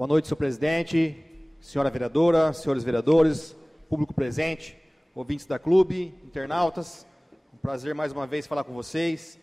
Boa noite, senhor presidente, senhora vereadora, senhores vereadores, público presente, ouvintes da clube, internautas. Um prazer mais uma vez falar com vocês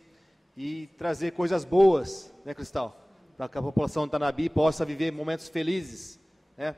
e trazer coisas boas, né, Cristal? Para que a população de Tanabi possa viver momentos felizes, né?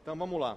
Então vamos lá.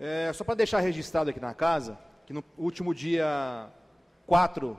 É, só para deixar registrado aqui na casa, que no último dia 4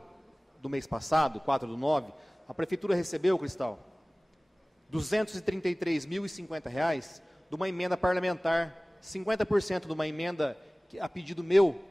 do mês passado, 4 do 9, a prefeitura recebeu, Cristal, 233.050 reais de uma emenda parlamentar, 50% de uma emenda que, a pedido meu,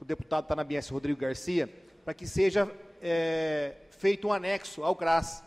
o deputado Tanabiense Rodrigo Garcia, para que seja é, feito um anexo ao CRAS.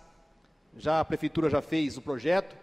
Já a prefeitura já fez o projeto,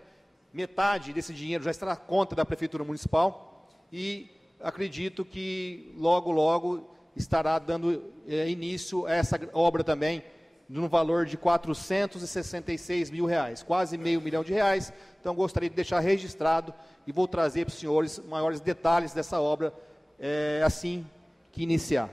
metade desse dinheiro já está na conta da prefeitura municipal e acredito que logo, logo estará dando é, início a essa obra também, no valor de 466 mil reais, quase meio milhão de reais. Então, gostaria de deixar registrado e vou trazer para os senhores maiores detalhes dessa obra é, assim que iniciar.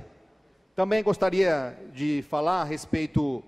Também gostaria de falar a respeito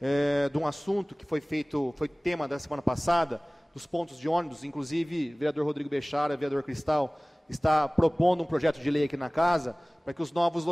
é, de um assunto que foi feito, foi tema da semana passada, dos pontos de ônibus, inclusive o vereador Rodrigo Bechara, vereador Cristal, está propondo um projeto de lei aqui na casa para que os novos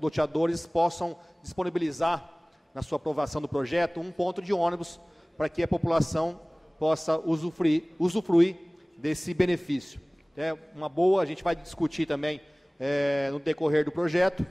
loteadores possam disponibilizar na sua aprovação do projeto um ponto de ônibus para que a população possa usufruir, usufruir desse benefício. É uma boa, a gente vai discutir também é, no decorrer do projeto,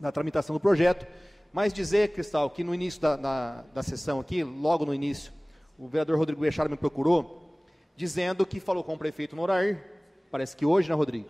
na tramitação do projeto, mas dizer, Cristal, que no início da, da, da sessão aqui, logo no início, o vereador Rodrigo Bechara me procurou, dizendo que falou com o prefeito Norair, parece que hoje, né, Rodrigo?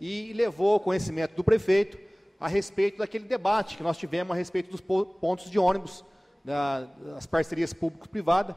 E levou conhecimento do prefeito a respeito daquele debate que nós tivemos a respeito dos pontos de ônibus, das parcerias público-privada,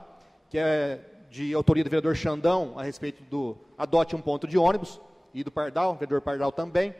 que é de autoria do vereador Xandão, a respeito do adote um ponto de ônibus, e do Pardal, vereador Pardal também.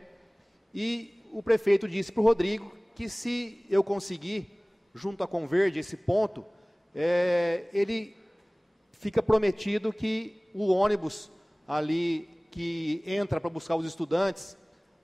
E o prefeito disse para o Rodrigo que se eu conseguir, junto à Converde, esse ponto, é, ele fica prometido que o ônibus ali que entra para buscar os estudantes,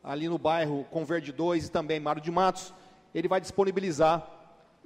ali no bairro Converde 2 e também Mário de Matos, ele vai disponibilizar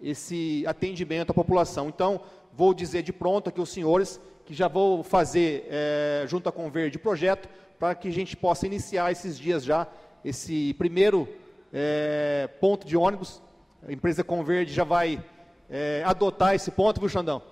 esse atendimento à população. Então, vou dizer de pronto aqui aos senhores que já vou fazer, é, junto à Converde, projeto para que a gente possa iniciar esses dias já, esse primeiro é, ponto de ônibus. A empresa Converde já vai é, adotar esse ponto, viu, Xandão?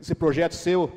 Esse projeto seu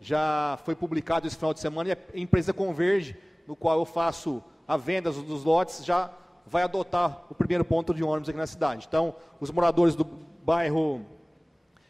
já foi publicado esse final de semana e a empresa Converge, no qual eu faço a venda dos lotes, já vai adotar o primeiro ponto de ônibus aqui na cidade. Então, os moradores do bairro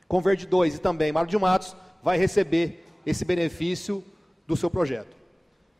Converde 2 e também Mário de Matos vai receber esse benefício do seu projeto.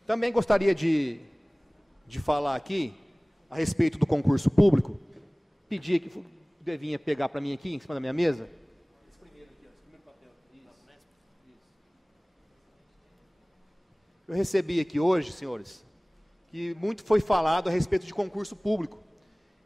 Também gostaria de, de falar aqui a respeito do concurso público. Pedir que devinha pegar para mim aqui, em cima da minha mesa. Eu recebi aqui hoje, senhores, que muito foi falado a respeito de concurso público.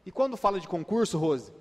E quando fala de concurso, Rose,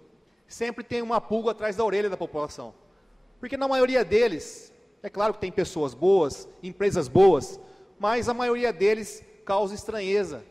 sempre tem uma pulga atrás da orelha da população. Porque na maioria deles, é claro que tem pessoas boas, empresas boas, mas a maioria deles causa estranheza,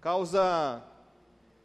causa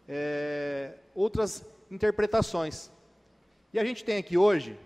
é, outras interpretações. E a gente tem aqui hoje,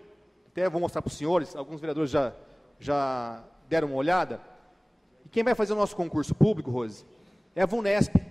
até vou mostrar para os senhores, alguns vereadores já, já deram uma olhada, e quem vai fazer o nosso concurso público, Rose, é a VUNESP.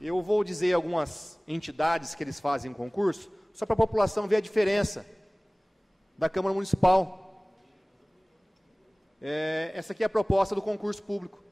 Eu vou dizer algumas entidades que eles fazem concurso, só para a população ver a diferença da Câmara Municipal. É, essa aqui é a proposta do concurso público,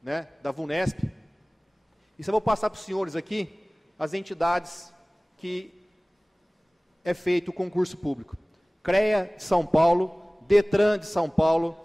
né, da VUNESP. E eu vou passar para os senhores aqui as entidades que é feito o concurso público. CREA de São Paulo, DETRAN de São Paulo,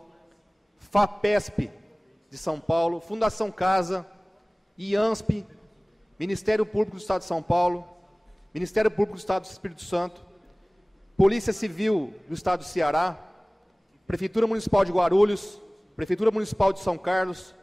FAPESP de São Paulo, Fundação Casa, IANSP, Ministério Público do Estado de São Paulo, Ministério Público do Estado do Espírito Santo, Polícia Civil do Estado do Ceará, Prefeitura Municipal de Guarulhos, Prefeitura Municipal de São Carlos,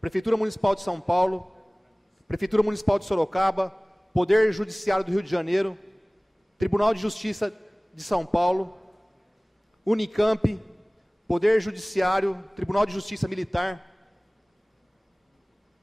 Prefeitura Municipal de São Paulo, Prefeitura Municipal de Sorocaba, Poder Judiciário do Rio de Janeiro, Tribunal de Justiça de São Paulo, Unicamp, Poder Judiciário, Tribunal de Justiça Militar.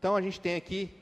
Então a gente tem aqui,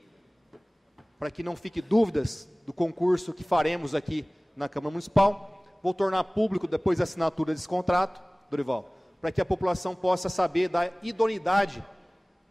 para que não fique dúvidas do concurso que faremos aqui na Câmara Municipal, vou tornar público depois da assinatura desse contrato, Dorival, para que a população possa saber da idoneidade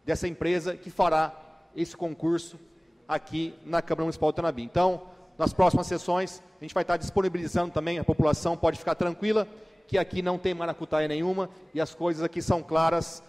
dessa empresa que fará esse concurso aqui na Câmara Municipal de Tanabi. Então, nas próximas sessões, a gente vai estar disponibilizando também, a população pode ficar tranquila, que aqui não tem maracutaia nenhuma e as coisas aqui são claras,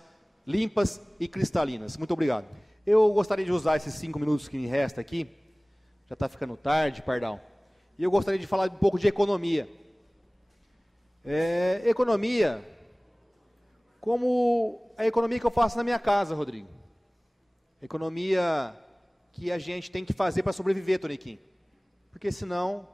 limpas e cristalinas. Muito obrigado. Eu gostaria de usar esses cinco minutos que me resta aqui, já está ficando tarde, pardal, e eu gostaria de falar um pouco de economia. É, economia, como a economia que eu faço na minha casa, Rodrigo. Economia que a gente tem que fazer para sobreviver, Toniquim. Porque senão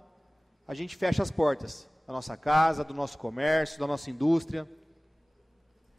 a gente fecha as portas da nossa casa, do nosso comércio, da nossa indústria.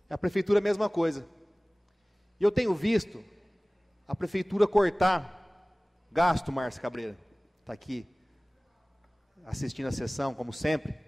A prefeitura é a mesma coisa. E eu tenho visto a prefeitura cortar gasto, Márcio Cabreira, está aqui assistindo a sessão, como sempre.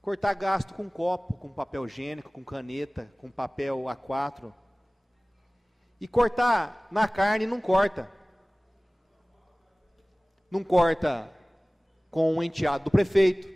Cortar gasto com copo, com papel higiênico, com caneta, com papel A4. E cortar na carne não corta não corta com o enteado do prefeito,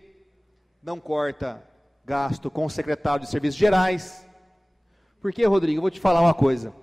não corta gasto com o secretário de Serviços Gerais. Porque, Rodrigo, eu vou te falar uma coisa.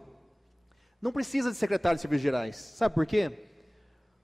Não precisa de secretário de Serviços Gerais. Sabe por quê?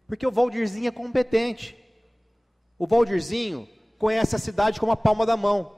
Porque o Valdirzinho é competente. O Valdirzinho conhece a cidade como a palma da mão.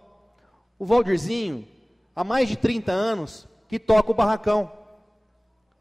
O Valdirzinho, há mais de 30 anos, que toca o barracão.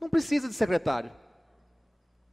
Não precisa de secretário.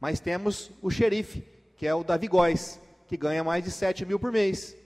Mas temos o xerife, que é o Davi Góes, que ganha mais de 7 mil por mês.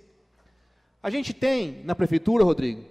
A gente tem na prefeitura, Rodrigo,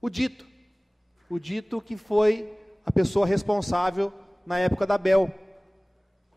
o dito. O dito que foi a pessoa responsável na época da Bel,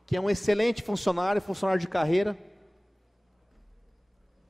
que é um excelente funcionário, funcionário de carreira.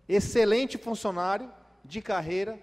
Excelente funcionário de carreira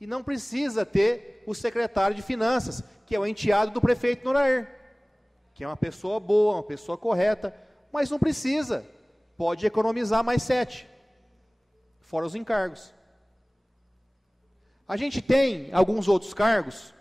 e não precisa ter o secretário de finanças, que é o enteado do prefeito Noraer, que é uma pessoa boa, uma pessoa correta, mas não precisa. Pode economizar mais sete, fora os encargos. A gente tem alguns outros cargos,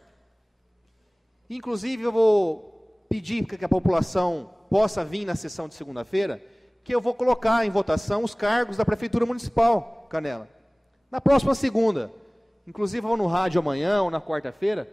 inclusive eu vou pedir que a população possa vir na sessão de segunda-feira, que eu vou colocar em votação os cargos da Prefeitura Municipal, Canela. Na próxima segunda. Inclusive eu vou no rádio amanhã ou na quarta-feira,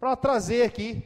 para trazer aqui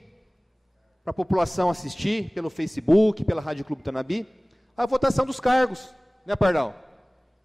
para a população assistir pelo Facebook, pela Rádio Clube Tanabi, a votação dos cargos, né, Pardal?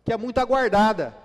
Que é muito aguardada,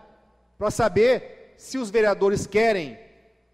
para saber se os vereadores querem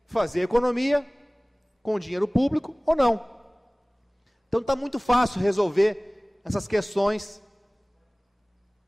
fazer economia com dinheiro público ou não. Então está muito fácil resolver essas questões,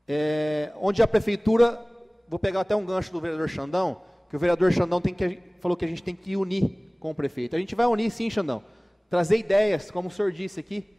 é, onde a prefeitura, vou pegar até um gancho do vereador Xandão, que o vereador Xandão tem que, falou que a gente tem que unir com o prefeito. A gente vai unir sim, Xandão trazer ideias, como o senhor disse aqui.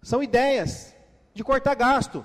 São ideias de cortar gasto.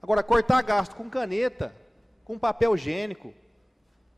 Agora, cortar gasto com caneta, com papel higiênico,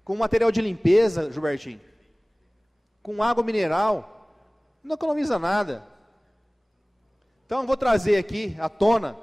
com material de limpeza, Gilbertinho, com água mineral, não economiza nada. Então, vou trazer aqui à tona,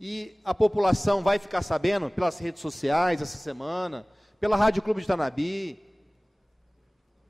e a população vai ficar sabendo pelas redes sociais essa semana, pela Rádio Clube de Tanabi,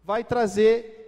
vai trazer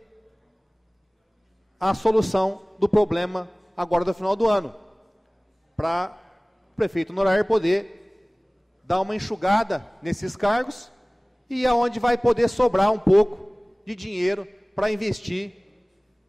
a solução do problema agora do final do ano, para o prefeito Norair poder dar uma enxugada nesses cargos e aonde vai poder sobrar um pouco de dinheiro para investir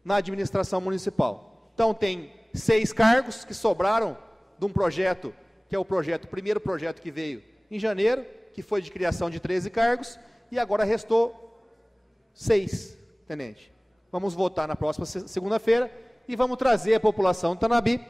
na administração municipal. Então tem seis cargos que sobraram de um projeto que é o projeto, o primeiro projeto que veio em janeiro, que foi de criação de 13 cargos, e agora restou seis, tenente. Vamos votar na próxima segunda-feira e vamos trazer a população de Tanabi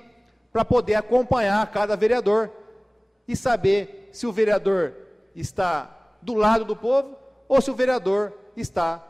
para poder acompanhar cada vereador e saber se o vereador está do lado do povo ou se o vereador está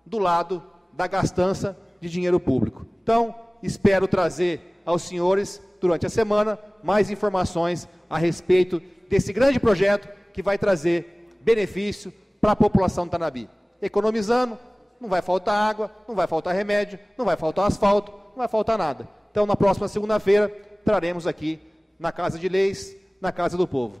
do lado da gastança de dinheiro público. Então, espero trazer aos senhores, durante a semana, mais informações a respeito desse grande projeto que vai trazer benefício para a população de Tanabi, economizando, não vai faltar água, não vai faltar remédio, não vai faltar asfalto, não vai faltar nada. Então, na próxima segunda-feira, traremos aqui na Casa de Leis, na Casa do Povo.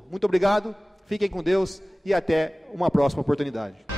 Muito obrigado, fiquem com Deus e até uma próxima oportunidade.